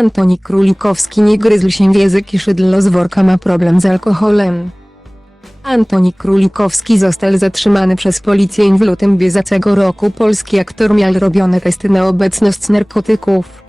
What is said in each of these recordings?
Antoni Królikowski nie gryzł się w język i szydlo z worka ma problem z alkoholem. Antoni Królikowski został zatrzymany przez policję w lutym bieżącego roku. Polski aktor miał robione testy na obecność narkotyków,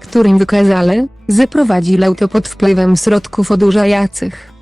którym wykazali, że prowadził auto pod wpływem środków odurzających.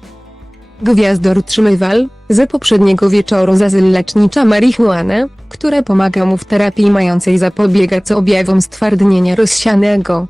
Gwiazdor utrzymywał, że poprzedniego wieczoru zażył lecznicza marihuanę, która pomaga mu w terapii mającej zapobiegać objawom stwardnienia rozsianego.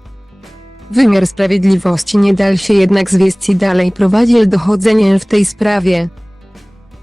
Wymiar sprawiedliwości nie dal się jednak zwieść i dalej prowadził dochodzenie w tej sprawie.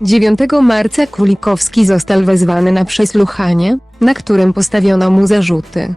9 marca Królikowski został wezwany na przesłuchanie, na którym postawiono mu zarzuty.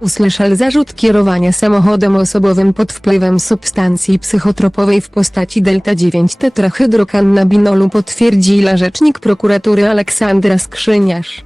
Usłyszał zarzut kierowania samochodem osobowym pod wpływem substancji psychotropowej w postaci delta-9 tetrahydrokannabinolu potwierdziła rzecznik prokuratury Aleksandra Skrzyniarz.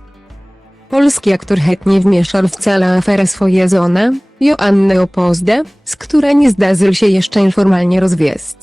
Polski aktor chętnie wmieszał w całą aferę swoje żonę, Joannę Opozdę, z której nie zdarzył się jeszcze formalnie rozwieść.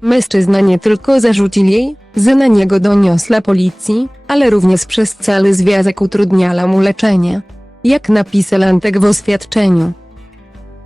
Mężczyzna nie tylko zarzucił jej, że na niego doniosła policji, ale również przez cały związek utrudniała mu leczenie. Jak napisał Antek w oświadczeniu.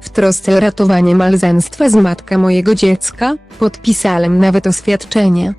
W trosce o ratowanie małżeństwa z matka mojego dziecka, podpisałem nawet oświadczenie.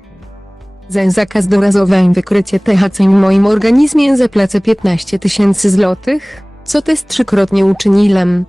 Za zakaz dorazowe wykrycie THC w moim organizmie zapłacę 15 tysięcy złotych, co też trzykrotnie uczyniłem.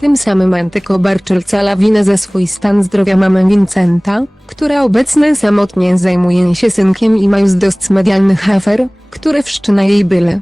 Tym samym Antek obarczył cała winę za swój stan zdrowia mamy Vincenta, która obecnie samotnie zajmuje się synkiem i ma już dość medialnych afer, które wszczyna jej byle.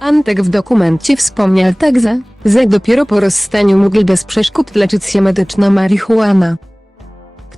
Antek w dokumencie wspomniał także, że dopiero po rozstaniu mógł bez przeszkód leczyć się medyczna marihuana,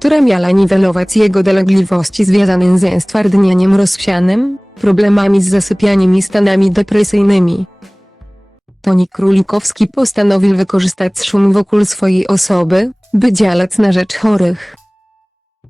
która miała niwelować jego dolegliwości związane ze stwardnieniem rozsianym, problemami z zasypianiem i stanami depresyjnymi. Toni Królikowski postanowił wykorzystać szum wokół swojej osoby, by działać na rzecz chorych,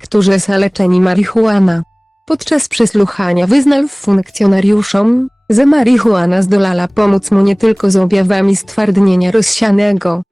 którzy są leczeni marihuana. Podczas przesłuchania wyznał funkcjonariuszom, że marihuana zdolała pomóc mu nie tylko z objawami stwardnienia rozsianego,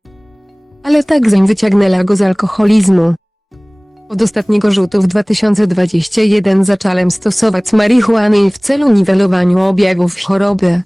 ale także wyciągnęła go z alkoholizmu. Od ostatniego rzutu w 2021 zacząłem stosować marihuanę w celu niwelowania objawów choroby,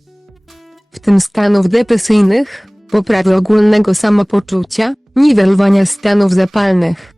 w tym stanów depresyjnych, poprawy ogólnego samopoczucia, niwelowania stanów zapalnych,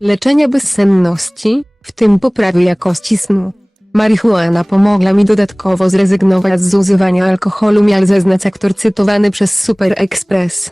leczenia bezsenności, w tym poprawy jakości snu. Marihuana pomogła mi dodatkowo zrezygnować z używania alkoholu miał zeznać aktor cytowany przez Super Express.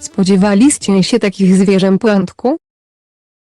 Spodziewaliście się takich zwierzęt pojątku?